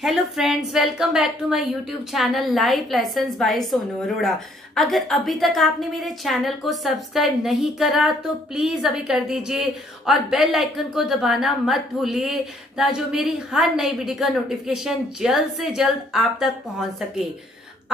Hello friends welcome back to my YouTube channel live lesson by Sonu Arora अगर अभी तक आपने मेरे चैनल को सब्सक्राइब नहीं करा तो प्लीज़ अभी कर दीजिए और बेल आइकन को दबाना मत भूलिए ना जो मेरी हर नई वीडियो का नोटिफिकेशन जल्द से जल्द आप तक पहुँच सके।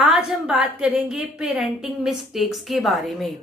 आज हम बात करेंगे पेरेंटिंग मिस्टेक्स के बारे में।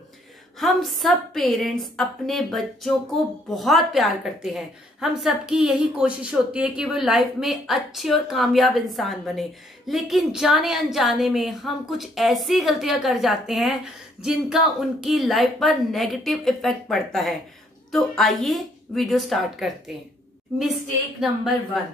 हम सब पेरेंट्स अपने बच्चों को बहुत प्यार करते हैं। हम सबकी यही कोशिश होती है कि वो लाइफ में अच्छे और कामयाब इंसान बने। लेकिन जाने अनजाने में हम कुछ ऐसी गलतियाँ कर जाते हैं जिनका उनकी लाइफ पर नेगेटिव इफ़ेक्ट पड़ता है। तो आइए वीडियो स्टार्ट करते हैं। मिस्टेक नंबर वन,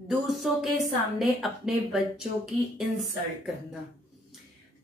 दूसरों के सामने अपने बच्चों की इंसल्ट करना।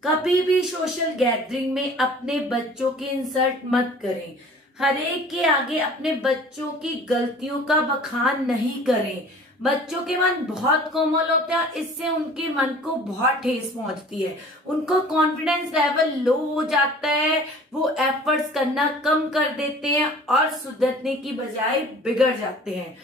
कभी भी सोशल गैदरिंग में अपने बच्चों के इंसल्ट मत करें। हर एक के आगे अपने बच्चों की गलतियों का बखान नहीं करें। बच्चों के मन बहुत कोमल होते हैं, इससे उनके मन को बहुत ठेस पहुँचती है। उनको कॉन्फिडेंस लेवल लो हो जाता है, वो एफर्ट्स करना कम कर देते हैं और सुधरने की बजाय बिगड़ जाते हैं।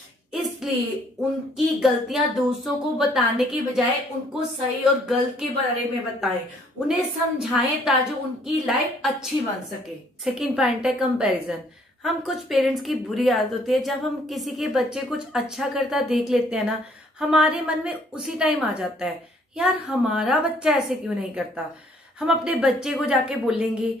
इसलिए उनकी गलतियाँ दूसरों को बताने के बजाय उनको सही और गलत के बारे में बताएँ। उन्हें समझाएँ ताकि उनकी लाइफ अच्छी बन सके। सेकेंड पॉइंट है कंपैरिजन हम कुछ पेरेंट्स की बुरी आदत होती है। जब हम किसी के बच्चे कुछ अच्छा करता देख लेते हैं ना, हमारे मन में उसी टाइम आ जाता है। यार, हमारा बच्चा ऐसे क्यों नहीं करता? हम अपने बच्चे को जाके बोलेंगे,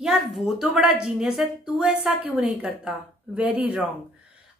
यार, वो तो बड़ा जीनियस है, तू ऐसा क्यों नहीं करता? वेरी रॉन्ग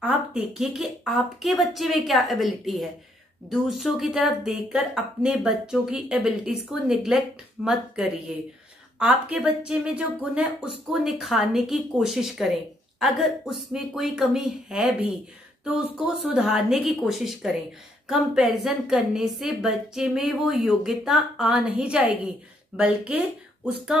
आप देखिए कि आपके बच्चे में क्या एबिलिटी है। दूसरों की तरफ़ देखकर अपने बच्चों की एबिलिटीज को निग्लेक्ट मत करिए। आपके बच्चे में जो गुण है, उसको निखारने की कोशिश करें। अगर उसमें कोई कमी है भी तो उसको सुधारने की कोशिश करें। कंपैरिजन करने से बच्चे में वो योग्यता आ नहीं जाएगी, बल्कि उसका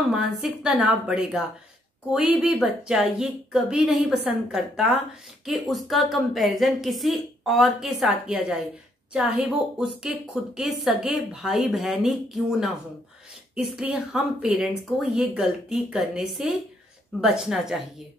मानसिक तनाव बढ़ेगा। कोई भी बच्चा ये कभी नहीं पसंद करता कि उसका कंपैरिजन किसी और के साथ किया जाए, चाहे वो उसके खुद के सगे भाई बहनी क्यों ना हो। इसलिए हम पेरेंट्स को ये गलती करने से बचना चाहिए।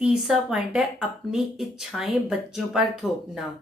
तीसरा पॉइंट है, अपनी इच्छाएँ बच्चों पर थोपना।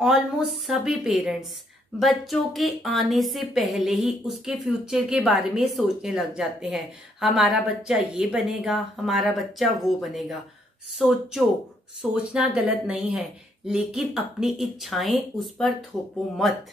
ऑलमोस्ट सभी पेरेंट्स बच्चों के आने से पहले ही उसके फ्यूचर के बारे में सोचने लग जाते हैं। हमारा बच्चा ये बनेगा, हमारा बच्चा वो बनेगा। सोचो, सोचना गलत नहीं है, लेकिन अपनी इच्छाएँ उस पर थोपो मत।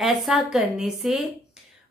ऐसा करने से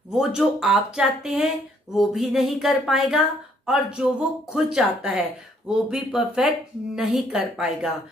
वो जो आप चाहते हैं, वो भी नहीं कर पाएगा, और जो वो खुद चाहता है, वो भी परफेक्ट नहीं कर पाएगा।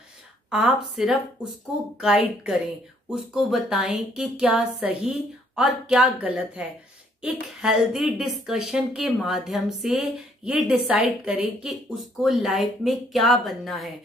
आप सिर्फ़ उसको गाइड करें उसको बताएँ कि क्या सही और क्या गलत है। एक हेल्दी डिस्कशन के माध्यम से ये डिसाइड करें कि उसको लाइफ में क्या बनना है।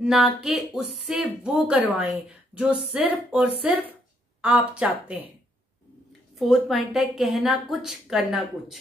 ना कि उससे वो करवाएँ जो सिर्फ़ और सिर्फ़ आप चाहते हैं। फोर्थ पॉइंट है, कहना कुछ, करना कुछ।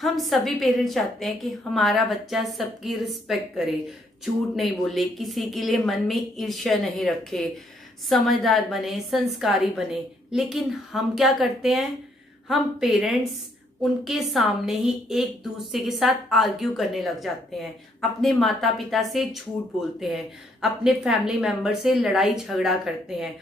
हम सभी पेरेंट्स चाहते हैं कि हमारा बच्चा सबकी रिस्पेक्ट करे, झूठ नहीं बोले, किसी के लिए मन में ईर्ष्या नहीं रखे। समझदार बने, संस्कारी बने। लेकिन हम क्या करते हैं? हम पेरेंट्स उनके सामने ही एक दूसरे के साथ आर्ग्यू करने लग जाते हैं। अपने माता पिता से झूठ बोलते हैं। अपने फैमिली मेंबर से लड़ाई झगड़ा करते हैं।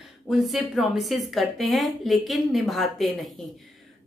उनसे प्रोमिस करते हैं, लेकिन निभाते नहीं।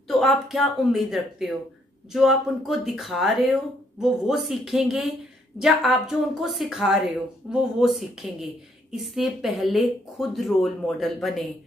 तो आप क्या उम्मीद रखते हो? जो आप उनको दिखा रहे हो, वो वो सीखेंगे? या आप जो उनको सिखा रहे हो, वो वो सीखेंगे? इससे पहले खुद रोल मॉडल बने।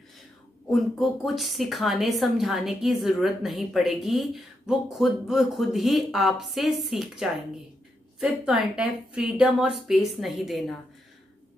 उनको कुछ सिखाने, समझाने की ज़रूरत नहीं पड़ेगी। वो खुद खुद ही आपसे सीख जाएँगे। फिफ्थ पॉइंट है फ्रीडम और स्पेस नहीं देना।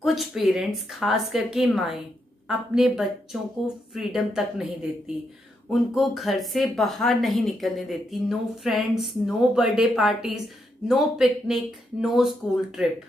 कुछ पेरेंट्स खास करके माए, अपने बच्चों को फ्रीडम तक नहीं देती। उनको घर से बाहर नहीं निकलने देती। No friends no birthday parties no picnic no school trip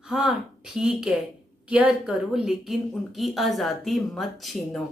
हाँ ठीक है केयर करो, लेकिन उनकी आज़ादी मत छीनो।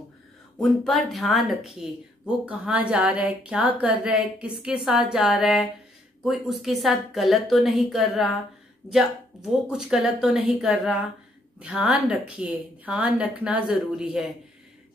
उन पर ध्यान रखिए, वो कहाँ जा रहा है, क्या कर रहा है, किसके साथ जा रहा है। कोई उसके साथ गलत तो नहीं कर रहा, या वो कुछ गलत तो नहीं कर रहा। ध्यान रखिए, ध्यान रखना ज़रूरी है।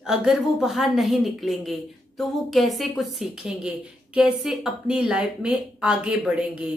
अगर वो बाहर नहीं निकलेंगे तो वो कैसे कुछ सीखेंगे, कैसे अपनी लाइफ में आगे बढ़ेंगे।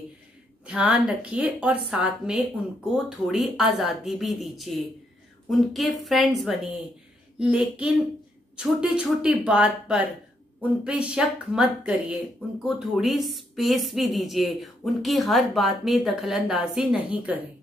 ध्यान रखिए और साथ में उनको थोड़ी आज़ादी भी दीजिए। उनके फ्रेंड्स बनिए। लेकिन छोटी छोटी बात पर उन पे शक मत करिए। उनको थोड़ी स्पेस भी दीजिए। उनकी हर बात में दखलंदाजी नहीं करें।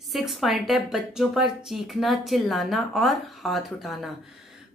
सिक्स पॉइंट है, बच्चों पर चीखना, चिल्लाना और हाथ उठाना।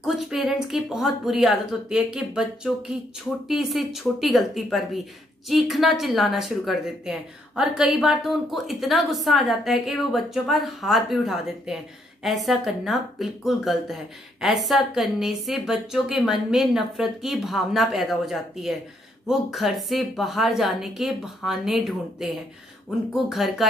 कुछ पेरेंट्स की बहुत बुरी आदत होती है कि बच्चों की छोटी से छोटी गलती पर भी चीखना चिल्लाना शुरू कर देते हैं। और कई बार तो उनको इतना गुस्सा आ जाता है कि वो बच्चों पर हाथ भी उठा देते हैं। ऐसा करना बिल्कुल गलत है। ऐसा करने से बच्चों के मन में नफरत की भावना पैदा हो जाती है। वो घर से बाहर जाने के बहाने ढूंढते हैं। उनको घर का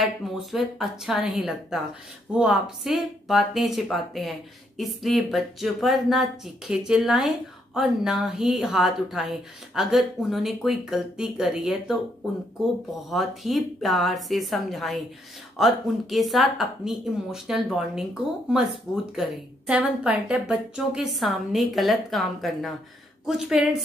एटमोसफेयर अच्छा नहीं लगता। वो आपसे बातें छिपाते हैं। इसलिए बच्चों पर ना चीखे चिल्लाएँ और ना ही हाथ उठाएँ। अगर उन्होंने कोई गलती करी है तो उनको बहुत ही प्यार से समझाएँ और उनके साथ अपनी इमोशनल बॉन्डिंग को मज़बूत करें। सेवन पॉइंट है, बच्चों के सामने गलत काम करना। कुछ पेरेंट्स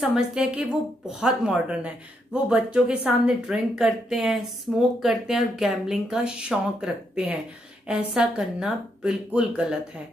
समझते हैं कि वो बहुत मॉडर्न है। वो बच्चों के सामने ड्रिंक करते हैं स्मोक करते हैं और गैमलिंग का शौक रखते हैं। ऐसा करना बिल्कुल गलत है।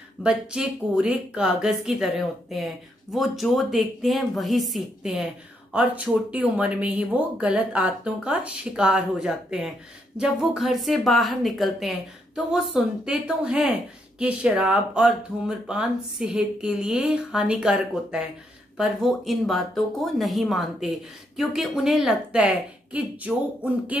बच्चे कोरे कागज़ की तरह होते हैं। वो जो देखते हैं, वही सीखते हैं। और छोटी उम्र में ही वो गलत आदतों का शिकार हो जाते हैं। जब वो घर से बाहर निकलते हैं तो वो सुनते तो हैं कि शराब और धूम्रपान सेहत के लिए हानिकारक होता है, पर वो इन बातों को नहीं मानते, क्योंकि उन्हें लगता है कि जो उनके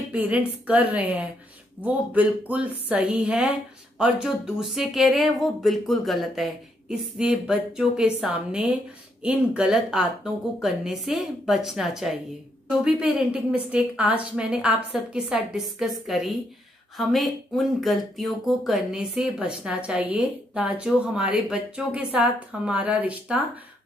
पेरेंट्स कर रहे हैं, वो बिल्कुल सही है और जो दूसरे कह रहे हैं, वो बिल्कुल गलत है। इसलिए बच्चों के सामने इन गलत आदतों को करने से बचना चाहिए। जो भी पेरेंटिंग मिस्टेक आज मैंने आप सबके साथ डिस्कस करी, हमें उन गलतियों को करने से बचना चाहिए ताजो हमारे बच्चों के साथ हमारा रिश्ता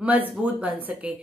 मज़बूत बन सके।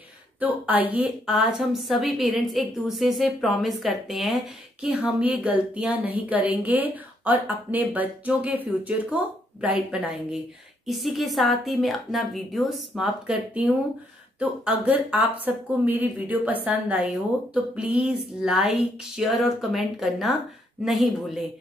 तो आइए, आज हम सभी पेरेंट्स एक दूसरे से प्रॉमिस करते हैं कि हम ये गलतियाँ नहीं करेंगे और अपने बच्चों के फ्यूचर को ब्राइट बनाएँगे। इसी के साथ ही मैं अपना वीडियो समाप्त करती हूँ। तो अगर आप सबको मेरी वीडियो पसंद आई हो तो प्लीज़ लाइक, शेयर और कमेंट करना नहीं भूलें।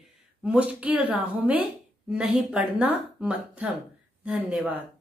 मुश्किल राहों में नहीं पढ़ना मत्थम। धन्यवाद।